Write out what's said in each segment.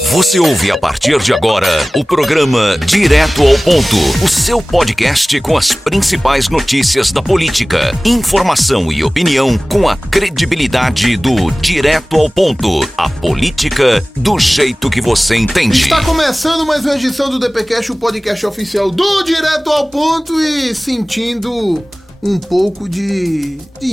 Você ouve a partir de agora o programa Direto ao Ponto, o seu podcast com as principais notícias da política, informação e opinião com a credibilidade do Direto ao Ponto, a política do jeito que você entende. Está começando mais uma edição do DPcast, o podcast oficial do Direto ao Ponto e sentindo um pouco de, de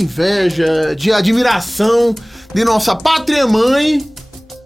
inveja, de admiração de nossa pátria mãe,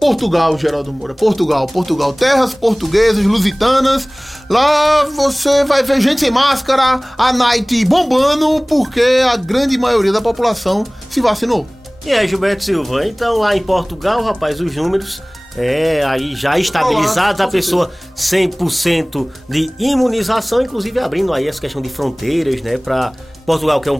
Portugal, Geraldo Moura. Portugal, Portugal. Terras portuguesas, lusitanas. Lá você vai ver gente sem máscara, a night bombando, porque a grande maioria da população se vacinou. E aí, Gilberto Silva, então lá em Portugal, rapaz, os números é aí já estabilizados, a pessoa 100% de imunização, inclusive abrindo aí essa questão de fronteiras, né, para Portugal, que é um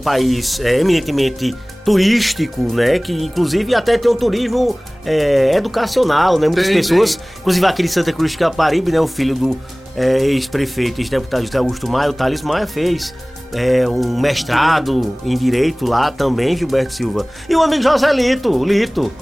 país é, eminentemente turístico, né? Que inclusive até tem um turismo é, educacional, né? Muitas tem, pessoas, tem. inclusive aquele Santa Cruz de Caparibe, né? O filho do é, ex-prefeito, ex-deputado José Augusto Maia, o Thales Maia, fez é, um mestrado em Direito lá também, Gilberto Silva. E o amigo José Lito, Lito,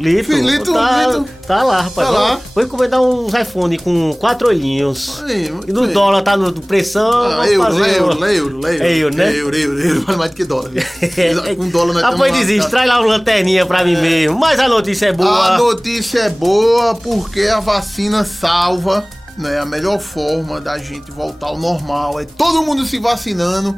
Lito. Lito, tá, Lito. Tá lá, rapaz. Tá lá. Vou encomendar uns iPhone com quatro olhinhos. Aí, e no dólar tá no pressão. Ah, euro, euro, euro, euro, euro. Euro, né? Euro, euro, euro. Vale mais do que dólar. Com dólar nós Ah, pois desiste. Traz lá uma lanterninha pra mim é. mesmo. Mas a notícia é boa. A notícia é boa porque a vacina salva né? A melhor forma da gente voltar ao normal é todo mundo se vacinando.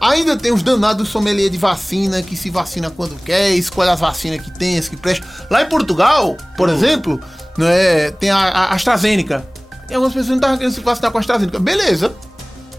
Ainda tem os danados sommelier de vacina que se vacina quando quer, escolhe as vacinas que tem, as que prestam. Lá em Portugal, por uhum. exemplo, né, tem a, a AstraZeneca. Tem algumas pessoas que não estavam querendo se vacinar com a AstraZeneca. Beleza,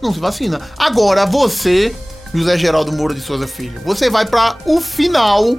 não se vacina. Agora, você, José Geraldo Moura de Souza Filho, você vai para o final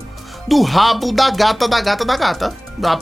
do rabo da gata, da gata, da gata.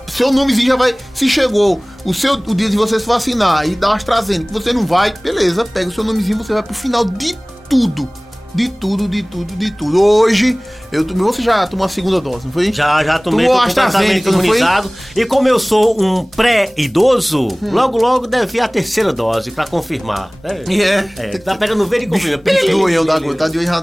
Seu nomezinho já vai. Se chegou o seu o dia de você se vacinar e dar AstraZeneca, você não vai, beleza, pega o seu nomezinho, você vai pro final de tudo. De tudo, de tudo, de tudo. Hoje, eu tomei. Você já tomou a segunda dose, não foi? Já, já tomei. Tomou AstraZeneca, imunizado. E como eu sou um pré-idoso, logo, logo deve vir a terceira dose pra confirmar. É. Yeah. é tá pegando verde e confirma. Doeu da gota, tá de hoje na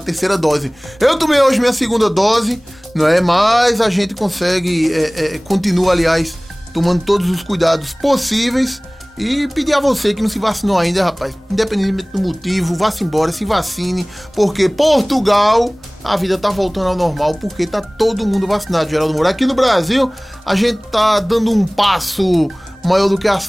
terceira dose. Eu tomei hoje minha segunda dose, não é? Mas a gente consegue. É, é, continua, aliás, tomando todos os cuidados possíveis e pedir a você que não se vacinou ainda, rapaz, independente do motivo, vá-se embora, se vacine, porque Portugal, a vida tá voltando ao normal, porque tá todo mundo vacinado, Geraldo Moura. Aqui no Brasil, a gente tá dando um passo maior do que as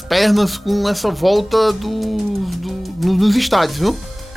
pernas com essa volta do, do nos estádios, viu?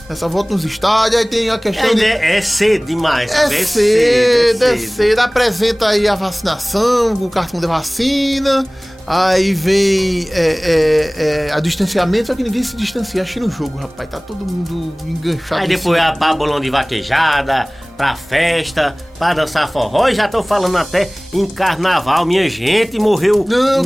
Essa volta nos estádios, aí tem a questão é, de... É cedo demais. É, é cedo, é cedo. É cedo. Apresenta aí a vacinação, o cartão de vacina, Aí vem é, é, é, a distanciamento, só que ninguém se distancia. Achei no jogo, rapaz. Tá todo mundo enganchado. Aí depois a pra bolão de vaquejada, pra festa, pra dançar forró. E já estão falando até em carnaval. Minha gente, morreu, Não,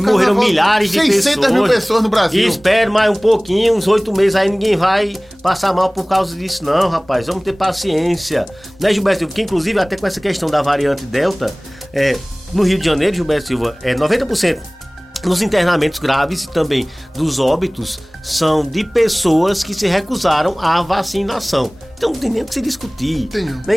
morreram milhares de 600 pessoas. 600 mil pessoas no Brasil. E espero mais um pouquinho, uns oito meses aí, ninguém vai passar mal por causa disso, não, rapaz. Vamos ter paciência. Né, Gilberto Silva? Que inclusive até com essa questão da variante Delta, é, no Rio de Janeiro, Gilberto Silva, é 90% nos internamentos graves e também dos óbitos são de pessoas que se recusaram à vacinação. Então não tem nem o que se discutir. Né?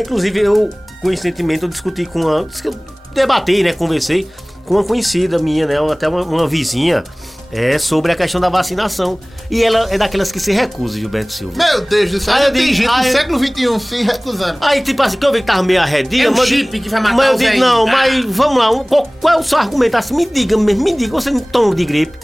Inclusive, eu, coincidentemente, eu discuti com uma. Eu debatei, né? Conversei com uma conhecida minha, né? Até uma, uma vizinha é sobre a questão da vacinação. E ela é daquelas que se recusa, Gilberto Silva. Meu Deus do céu, aí tem gente aí, no século XXI se recusando. Aí, tipo assim, que eu vi que tava meio arredia. É um chip que vai matar Mas eu digo, não, ah. mas vamos lá, um, qual, qual, é o seu argumento? Assim, me diga mesmo, me diga, você não toma de gripe?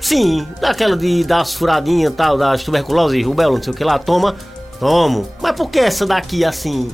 Sim, daquela de das furadinhas e tal, das tuberculose, rubéola, não sei o que lá, toma, tomo. Mas por que essa daqui assim?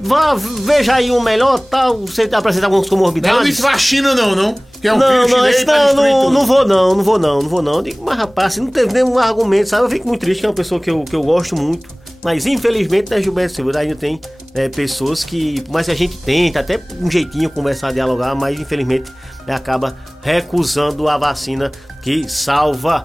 Vá, veja aí um melhor, tal, você apresenta algumas comorbidades. Não disse vacina não, não. Que é um não, não, esse, não, não, não, vou não, não vou não, não vou não. Digo, mas rapaz, se não teve nenhum argumento, sabe? Eu fico muito triste, que é uma pessoa que eu, que eu gosto muito. Mas infelizmente, né, Gilberto Silva, ainda tem né, pessoas que, mas a gente tenta até um jeitinho conversar, dialogar, mas infelizmente né, acaba recusando a vacina que salva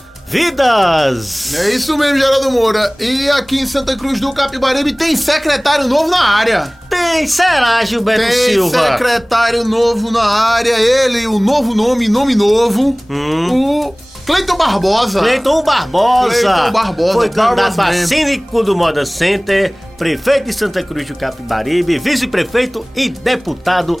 vidas! É isso mesmo, Geraldo Moura. E aqui em Santa Cruz do Capibaribe tem secretário novo na área. Tem, será, Gilberto tem Silva? Tem secretário novo na área. Ele, o novo nome, nome novo. Hum. O Cleiton Barbosa. Cleiton Barbosa. Cleiton Barbosa. Foi candidato a síndico do Moda Center prefeito de Santa Cruz do Capibaribe, vice-prefeito e deputado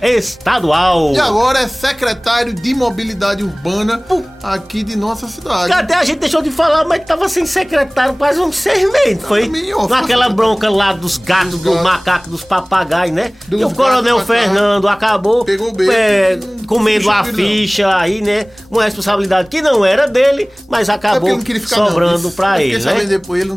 estadual. E agora é secretário de mobilidade urbana aqui de nossa cidade. Até a gente deixou de falar, mas tava sem secretário quase uns seis meses. Foi ó, naquela bronca lá dos gatos, Dos do gatos. macaco, dos papagaios, né? Dos e o Coronel gatos. Fernando acabou Pegou o beco, é, comendo a substituiu, não. ficha aí, né? Uma responsabilidade que não era dele, mas É acabou ficar sobrando não, pra Eu ele, né? depois, ele não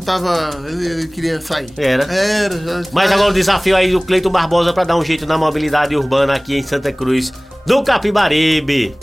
tava. Ele, ele queria sair. Era. Era, já. Mas é. agora o desafio aí do Cleiton Barbosa pra dar um jeito na mobilidade urbana aqui em Santa Cruz do Capibaribe.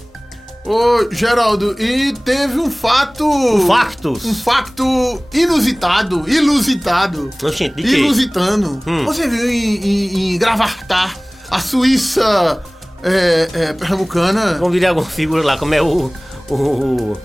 Ô, Geraldo, e teve um fato. Factos. Um facto inusitado, ilusitado. Oxente, de? Ilusitano. Hum. Você viu em, em, em Gravatá, a Suíça é, é, pernambucana? Como diria alguma figura lá, como é o. O. o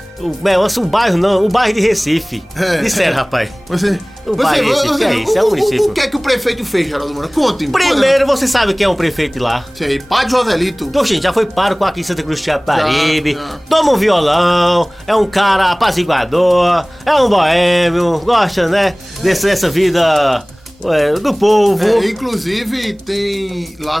como é, o bairro não, o bairro de Recife. É. Disseram, rapaz. Você. O você, bairro esse, você que é isso? É o, o, município. o que é que o prefeito fez, Geraldo Moura? Conte-me. Primeiro, você sabe quem é um prefeito lá. Sei, Padre Joselito. Então, gente, já foi pároco aqui em Santa Cruz de Caparibe, toma um violão, é um cara apaziguador, é um boêmio, gosta, né, desse, dessa vida é, do povo. É, inclusive, tem lá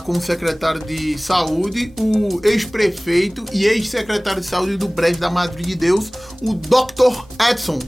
como secretário de saúde o ex-prefeito e ex-secretário de saúde do Brejo da Madre de Deus, o Dr. Edson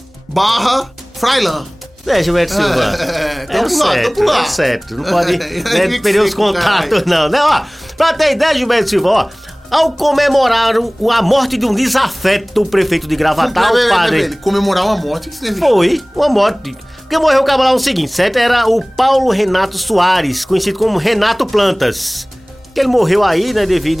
barra Frailan. É, Gilberto Silva. É, É, o lá, certo, lá. é o certo. Não pode É, né, perder os contatos, não, né? Ó, pra ter ideia, Gilberto Silva, ó. Ao comemorar o- a morte de um desafeto do prefeito de Gravatar, o peraí, padre. peraí, Comemorar uma morte. que? Foi uma morte. Porque morreu o cabo lá o seguinte, certo? Era o Paulo Renato Soares, conhecido como Renato Plantas. Que ele morreu aí, né, devido,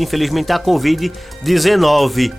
infelizmente, à Covid-19.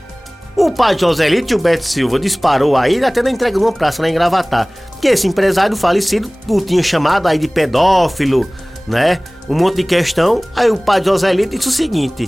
O pai de Joselito Gilberto Silva disparou aí, até na entrega uma praça lá em Gravatar. Que esse empresário falecido o tinha chamado aí de pedófilo, né? Um monte de questão. Aí o pai de Joselito disse o seguinte: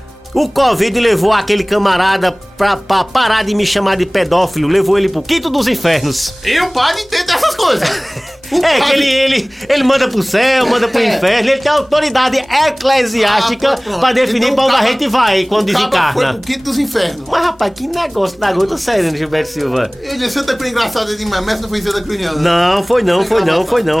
o Covid levou aquele camarada pra, pra parar de me chamar de pedófilo, levou ele pro quinto dos infernos. E o padre entende essas coisas. É, que ele, ele, ele manda pro céu, manda pro É. inferno, ele tem autoridade eclesiástica Ah, pronto. pra definir Então, pra onde a gente vai quando caba Foi desencarna. pro quinto dos infernos. Mas rapaz, que negócio da gota sério, né, Gilberto Silva? Eu disse, Santa Cruz engraçada demais, mas não foi em Santa Cruz, não. Não, foi não, foi não, foi não,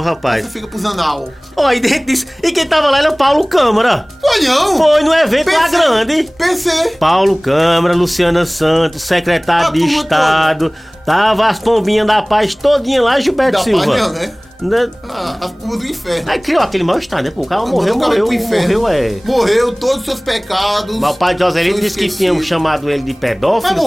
rapaz. Você fica pros anal. Ó, e dentro disso. E quem tava lá era o Paulo Câmara. Foi não. Foi no evento lá Pensei- grande. Pensei. Paulo Câmara, Luciana Santos, secretário de Estado. Tava as pombinhas da paz todinha lá, Gilberto Da Silva. paz não, né? Né? Ah, a turma do inferno. Aí criou aquele mal-estar, né? Pô, o cara morreu, morreu, morreu, é. Morreu todos os seus pecados. Mas o pai de Joselito disse que tinham chamado ele de pedófilo e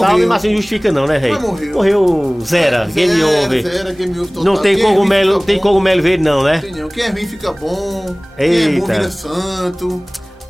tal, mas assim não justifica não, né, rei? Mas morreu. Morreu zera, game Zero, over. zero, game over total. Não tem Quem é cogumelo, não tem cogumelo verde não, né? Tem não. Quem é ruim fica bom. Quem é bom Eita. vira santo.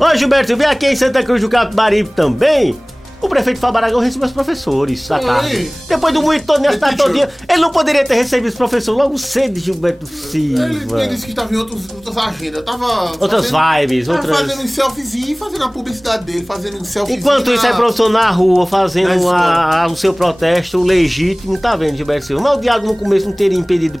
Ô Gilberto, vem aqui em Santa Cruz do Capibaribe também. O prefeito Fábio Aragão recebeu os professores da tarde. Depois do todo nessa tarde todinha, ele não poderia ter recebido os professores logo cedo, Gilberto Ele, Silva. ele disse que estava em outros, outras agendas. Tava Outras vibes, tava outras- fazendo um selfiezinho e fazendo a publicidade dele, fazendo um selfiezinho. Enquanto isso, na- é professor na rua fazendo a- a- o seu protesto legítimo, tá vendo, Gilberto Silva? Mas o diálogo no começo não teria impedido o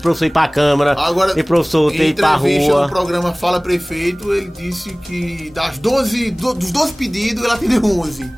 professor ir pra Câmara Agora, e o professor ter ido pra entrevista rua. no programa Fala Prefeito, ele disse que das 12, do- dos 12 pedidos, ele atendeu 11.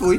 Foi.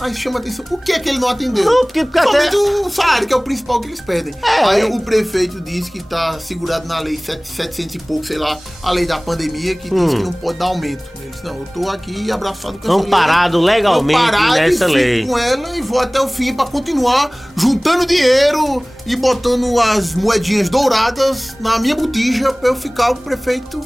Aí chama atenção. O que é que ele não atendeu? Não, porque- porque Somente até- o salário, que é o principal que eles pedem. É. Aí o prefeito disse que tá segurado na lei 7, 700 e pouco, sei lá, a lei da pandemia, que diz que não pode dar aumento. Disse, não, eu tô aqui abraçado com essa lei. Amparado legalmente Amparado e nessa lei. com ela e vou até o fim pra continuar juntando dinheiro e botando as moedinhas douradas na minha botija pra eu ficar o prefeito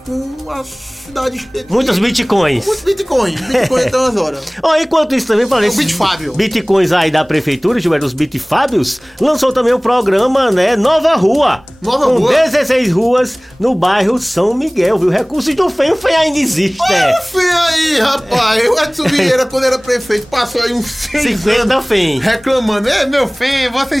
com a cidade cheia de Muitos bitcoins. Muitos bitcoins. Bitcoin então as horas. Ó, enquanto isso também, falei É o Bitfábio. bitcoins aí da prefeitura, Gilberto, os Bitfábios, lançou também o programa, né, Nova Rua. Nova com Rua. 16 ruas no bairro São Miguel, viu? Recursos do FEM, o FEM ainda existe, é. Fim aí, rapaz. O Edson Vieira, quando era prefeito, passou aí uns 6 50 anos FEM. reclamando. É, meu FEM, vocês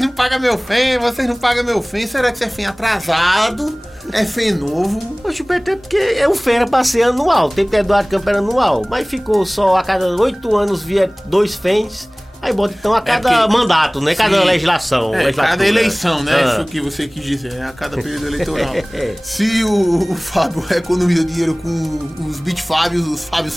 não pagam meu FEM, vocês não pagam meu FEM. Será que isso é FEM atrasado? É FEM novo? O Gilberto é porque é o FEM era pra ser anual, tem que ter Eduardo Campos era anual, mas ficou só a cada oito anos via dois FEMs. Aí bota então a cada é porque, mandato, né? Cada sim, legislação. É, cada eleição, né? Ah. Isso que você quis dizer, a cada período eleitoral. Se o, o Fábio economiza dinheiro com os Bit Fábios, os Fábios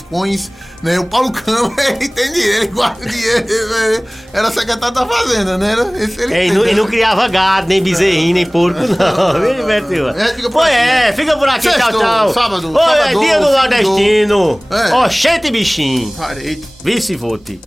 Coins, né? O Paulo Câmara, ele tem dinheiro, ele guarda dinheiro. Era secretário da Fazenda, né? Esse ele é, e, não, e não criava gado, nem bezerrinho, nem porco, não. Viu, Bertil? É, fica por aqui. é, fica por aqui, tchau, tchau. Sábado, Oi, é sábado, dia do nordestino. É. Oxente, bichinho. Parei. Vice-vote.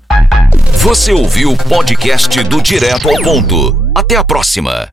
Você ouviu o podcast do Direto ao Ponto. Até a próxima.